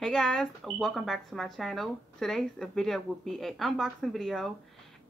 Hey guys, welcome back to my channel. Today's video will be an unboxing video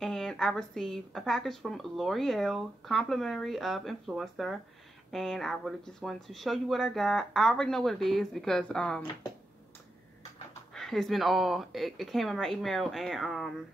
and I received a package from L'Oreal, complimentary of Influenster and I really just wanted to show you what I got. I already know what it is because um it's been all it, it came in my email and um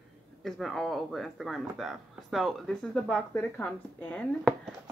it's been all over Instagram and stuff. So this is the box that it comes in.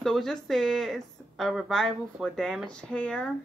So it just says a revival for damaged hair.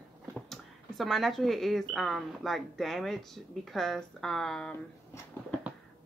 So my natural hair is um like damaged because um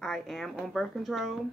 I am on birth control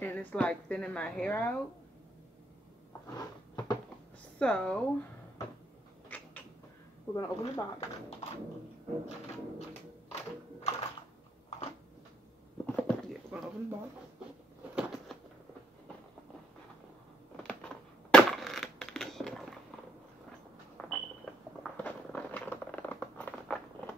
and it's like thinning my hair out. So we're gonna open the box. Yeah, we're gonna open the box.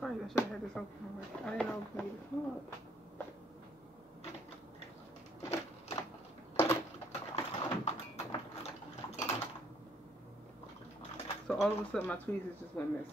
Crazy. I should have had this open already. I didn't know it was. So all of a sudden my tweezers just went missing.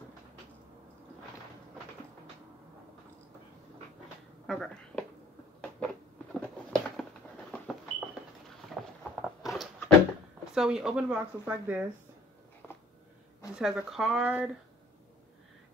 Okay. So when you open the box, it's like this. It just has a card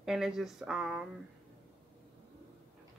and it just um,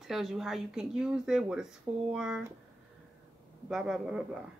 tells you how you can use it, what it's for, blah, blah, blah, blah, blah.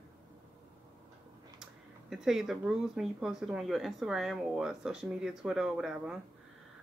It tell you the rules when you post it on your Instagram or social media, Twitter or whatever.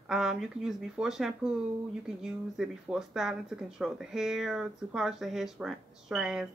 Um, you can use it before shampoo. You can use it before styling to control the hair, to polish the hair strands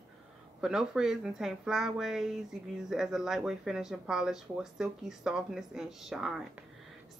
for no frizz and tame flyaways. You can use it as a lightweight finish and polish for silky softness and shine.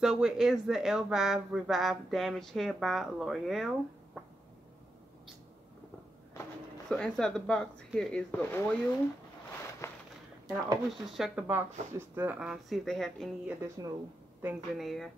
So it is the Elvive Revive Damage Hair by L'Oreal. So inside the box here is the oil. And I always just check the box just to um, see if they have any additional things in there.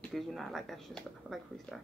Because you know I like extra stuff. I like free stuff.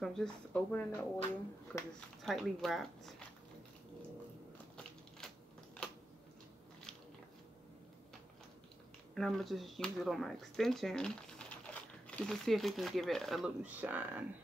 So I'm just opening the oil because it's tightly wrapped. And I'm going to just use it on my extensions just to see if it can give it a little shine.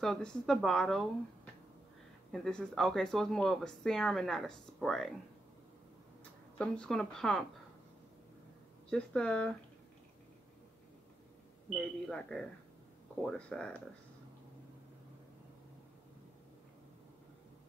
So this is the bottle. And this is, okay, so it's more of a serum and not a spray. So I'm just going to pump just a, maybe like a quarter size.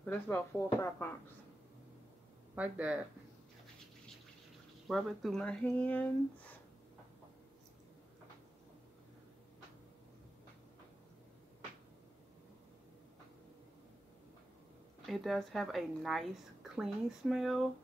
So that's about four or five pumps. Like that. Rub it through my hands. It does have a nice clean smell.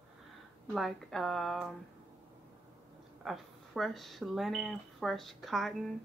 Like um, a fresh linen, fresh cotton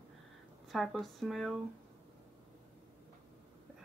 type of smell.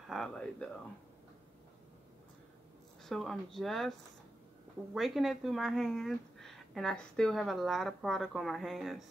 Highlight though. So I'm just raking it through my hands and I still have a lot of product on my hands.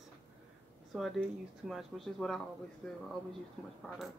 So I did use too much, which is what I always do. I always use too much product.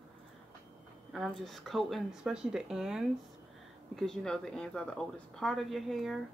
And I'm just coating, especially the ends, because you know the ends are the oldest part of your hair.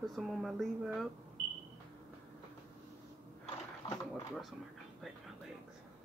Put some on my leave up. I don't want to brush on my, my legs.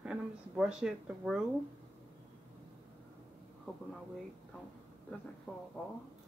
And I'm just brush it through. Hoping my wig don't doesn't fall off.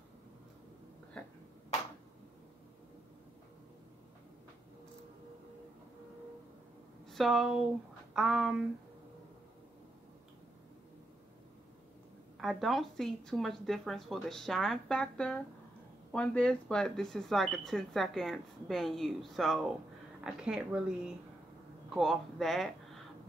So, um, I don't see too much difference for the shine factor on this, but this is like a 10 seconds being used. So, I can't really go off that.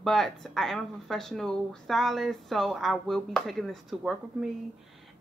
But I am a professional stylist, so I will be taking this to work with me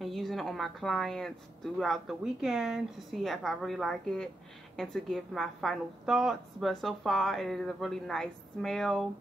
and using it on my clients throughout the weekend to see if I really like it and to give my final thoughts. But so far, it is a really nice smell.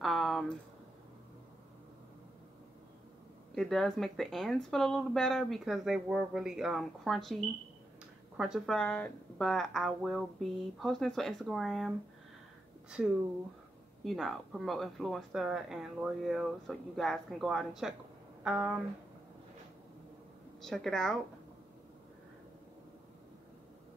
Um, it does make the ends feel a little better because they were really um, crunchy, crunchified. But I will be posting this on Instagram to, you know, promote Influenster and L'Oreal so you guys can go out and check um, check it out.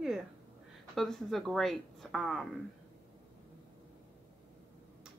yeah. So this is a great, um,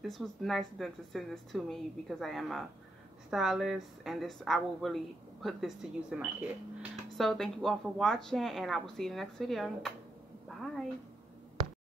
this was nice of them to send this to me because I am a stylist and this, I will really put this to use in my kit. So thank you all for watching and I will see you in the next video. Bye.